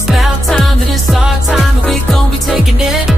it's about time, that it's our time, and we gon' be taking it.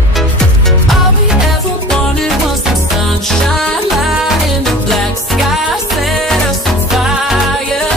All we ever wanted was some sunshine, light in the black sky, set us on fire.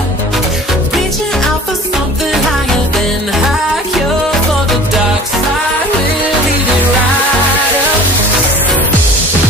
Reaching out for something higher than high, cure for the dark side, we'll leave it right up.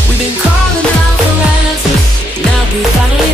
We've been calling out for answers, now we finally.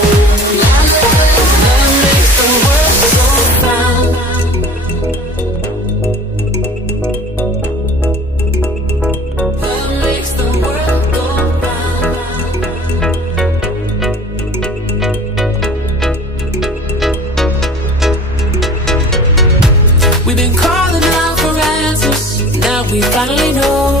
We've been calling out for answers. Now we finally know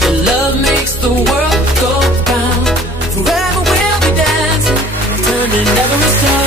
that love makes the world. Forever we'll be dancing, turning every.